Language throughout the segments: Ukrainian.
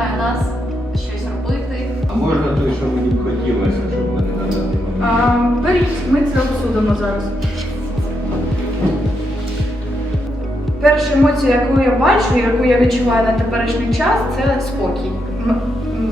спонукає нас щось робити. А можна той, що мені б хотілося, щоб мене на даний момент? А, беріть, ми це обсудимо зараз. Перша емоція, яку я бачу, яку я відчуваю на теперішній час, це спокій.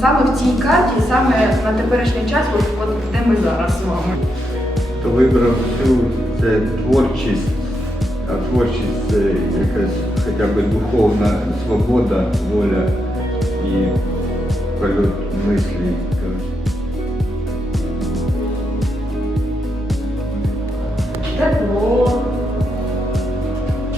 Саме в цій карті, саме на теперішній час, от, от де ми зараз з вами. То вибрав цю це творчість, а творчість це якась хоча б духовна свобода, воля і польот мислі. Тепло,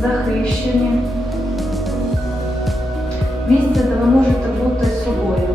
захищені. Місце, де ви можете бути собою.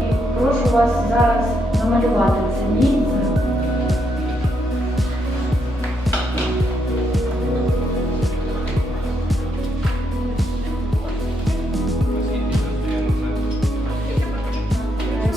І прошу вас зараз намалювати це місце.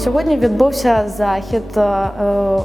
Сьогодні відбувся захід е,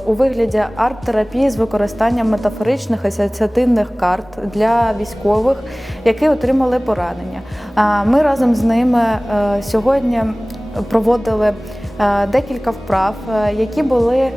у вигляді арт-терапії з використанням метафоричних асоціативних карт для військових, які отримали поранення. Ми разом з ними е, сьогодні проводили е, декілька вправ, е, які були е,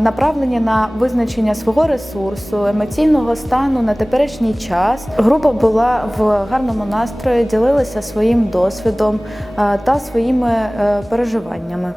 направлені на визначення свого ресурсу, емоційного стану на теперішній час. Група була в гарному настрої, ділилася своїм досвідом е, та своїми е, переживаннями.